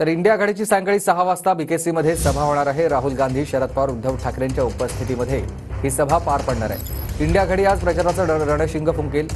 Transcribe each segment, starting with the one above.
तर इंडिया आघाडीची सायंकाळी सहा वाजता बीकेसीमध्ये सभा होणार आहे. राहुल गांधी शरद पवार उद्धव ठाकरेंच्या उपस्थितीमध्ये ही सभा पार पडणार आहे. इंडिया आघाडी आज प्रचाराचं रण- रणशिंग फुंकेल.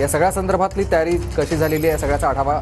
या सगळ्या संदर्भातली तयारी कशी झालेली आहे या सगळ्याचा आढावा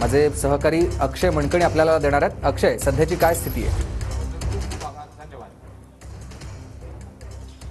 माझे सहकारी अक्षय मणकणी आपल्याला देणार आहेत. अक्षय सध्याची काय स्थिती आहे?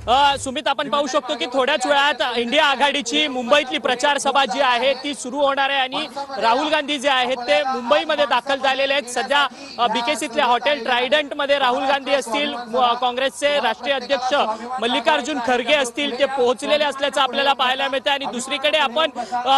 सुमित आपण पाहू शकतो की थोड्याच वेळात इंडिया आघाडीची मुंबईतली प्रचार सभा जी आहे ती सुरू होणार आहे आणि राहुल गांधी जे आहेत ते मुंबईमध्ये दाखल झालेले आहेत. सध्या बीकेसीतल्या हॉटेल ट्रायडंटमध्ये राहुल गांधी असतील काँग्रेसचे राष्ट्रीय अध्यक्ष मल्लिकार्जुन खरगे असतील ते पोहोचलेले असल्याचं आपल्याला पाहायला मिळतं आणि दुसरीकडे आपण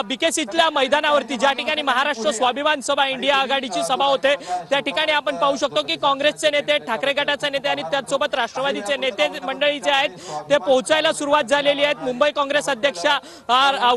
बीकेसीतल्या मैदानावरती ज्या ठिकाणी महाराष्ट्र स्वाभिमान सभा इंडिया आघाडीची सभा होते त्या ठिकाणी आपण पाहू शकतो की काँग्रेसचे नेते ठाकरे गटाचे नेते आणि त्याचसोबत राष्ट्रवादीचे नेते मंडळी जे आहेत ते पोहोचायला सुरुवात झालेली आहेत. मुंबई काँग्रेस अध्यक्षा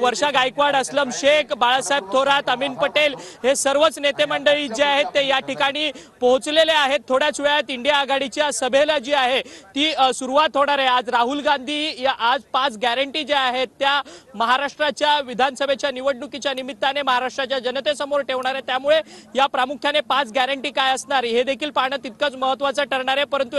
वर्षा गायकवाड असलम शेख बाळासाहेब थोरात अमीन पटेल हे सर्वच नेते मंडळी जे आहेत ते या ठिकाणी पोहोचलेले आहेत. थोड्याच वेळात इंडिया आघाडीच्या सभेला जी आहे ती सुरुवात होणार आहे. आज राहुल गांधी या आज पाच गॅरंटी ज्या आहेत त्या महाराष्ट्राच्या विधानसभेच्या निवडणुकीच्या निमित्ताने महाराष्ट्राच्या जनतेसमोर ठेवणार आहे त्यामुळे या प्रामुख्याने पाच गॅरंटी काय असणार? हे देखील पाहणं तितकंच महत्वाचं ठरणार आहे. परंतु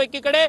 एकीकडे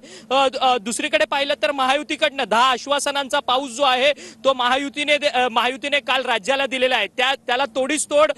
दुसरीकडे पाहिलं तर महायुती पलीकडनं दहा आश्वासनांचा पाऊस जो आहे तो महायुतीने महायुतीने काल राज्याला दिलेला आहे. त्या त्याला तोडीस तोड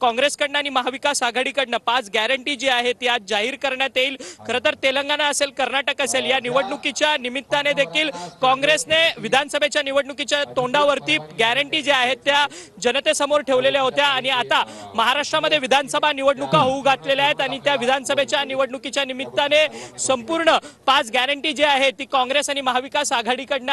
काँग्रेसकडनं आणि महाविकास आघाडीकडनं पाच गॅरंटी जी आहे ती आज जाहीर करण्यात येईल. खरं तर तेलंगणा असेल कर्नाटक असेल या निवडणुकीच्या निमित्ताने देखील काँग्रेसने विधानसभेच्या निवडणुकीच्या तोंडावरती गॅरंटी ज्या आहेत त्या जनतेसमोर ठेवलेल्या होत्या. आणि आता महाराष्ट्रामध्ये विधानसभा निवडणुका होऊ घातलेल्या आहेत आणि त्या विधानसभेच्या निवडणुकीच्या निमित्ताने संपूर्ण पाच गॅरंटी जी आहे ती काँग्रेस आणि महाविकास आघाडीकडनं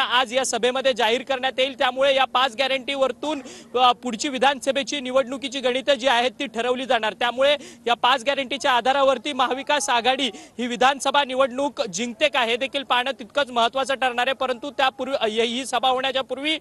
आज या सभेमध्ये जाहीर करण्यात येईल. त्यामुळे या पाच गॅरंटीवरतून पुढची विधानसभेची निवडणुकीची गणितं जी आहेत ती ठरवली जाणार. त्यामुळे या पाच गॅरंटीच्या आधारावरती महाविकास आघाडी ही विधानसभा निवडणूक जिंकते का हे देखील पाहणं तितकंच महत्वाचं ठरणार आहे. परंतु त्यापूर्वी ही सभा होण्याच्या पूर्वी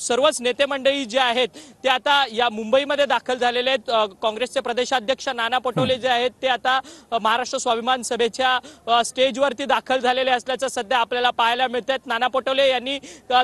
सर्वच नेते मंडळी जे आहेत ते आता या मुंबईमध्ये दाखल झालेले आहेत. काँग्रेसचे प्रदेशाध्यक्ष नाना पटोले जे आहेत ते आता महाराष्ट्र स्वाभिमान सभेच्या स्टेजवरती दाखल झालेले असल्याचं सध्या आपल्याला पाहायला मिळत आहेत नाना पटोले यांनी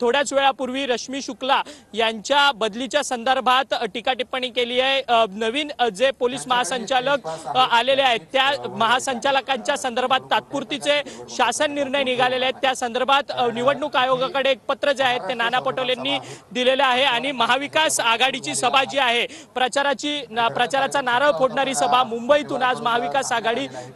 थोड्याच वेळापूर्वी रश्मी शुक्ला यांच्या बदलीच्या संदर्भात टीका टिप्पणी केली आहे. नवीन जे पोलीस महासंचालक आलेले आहेत त्या महासंचालकांच्या संदर्भात तात्पुरतीचे शासन निर्णय निघालेले आहेत. त्या संदर्भात निवडणूक आयोगाकडे एक पत्र जे आहे ते नाना पटोलेंनी दिलेलं आहे. आणि महाविकास आघाडीची सभा जी आहे प्रचाराची प्रचाराचा नारळ फोडणारी सभा मुंबईतून आज महाविकास आघाडी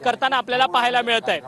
करताना आपल्याला पाहायला मिळत आहे.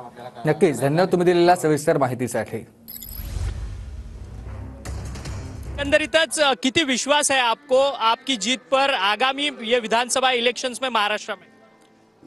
नक्कीच. धन्यवाद तुम्ही दिलेल्या सविस्तर माहितीसाठी. एकंदरीतच अ, किती विश्वास है आपको आपकी जीत पर आगामी ये विधानसभा इलेक्शंस में महाराष्ट्र में?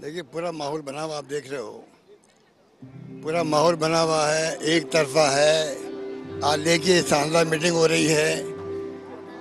देखिए पूरा माहौल बना हुआ आप देख रहे हो। पूरा माहौल बना हुआ है एक तरफा है। आज देखिए शानदार मीटिंग हो रही है।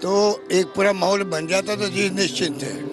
तो एक पूरा माहौल बन जाता तो जीत निश्चित है।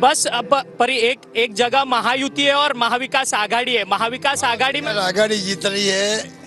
बस अब पर एक एक जगह महायुति है और महाविकास आघाड़ी है। महाविकास आघाड़ी में आघाड़ी जीत रही है।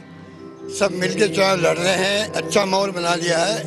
सब मिलके चुनाव लड़ रहे हैं अच्छा माहौल बना लिया है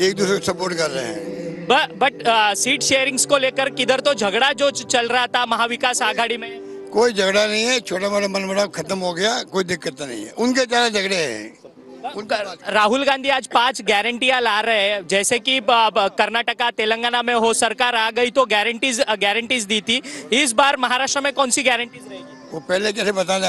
एक दूसरे को सपोर्ट कर रहे हैं। बट सीट शेयरिंग्स को लेकर किधर तो झगड़ा जो चल रहा था महाविकास आघाड़ी में? कोई झगड़ा नहीं है छोटा मोटा मनमुटाव खत्म हो गया कोई दिक्कत नहीं है। उनके ज़्यादा झगड़े हैं। उनका राहुल गांधी आज पाँच गारंटियाँ ला रहे हैं। जैसे कि कर्नाटका तेलंगाना में हो सरकार आ गई तो गारंटीज गारंटीज दी थी। इस बार महाराष्ट्र में कौन सी गारंटीज रहेगी? वो पहले कैसे बता दें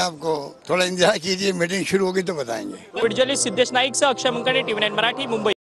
आपको? थोड़ा इंतजार कीजिए मीटिंग शुरू होगी तो बताएंगे। बीड सिद्धेश नाईक सह अक्षय मुंकडे टीव्ही नाईन मराठी मुंबई।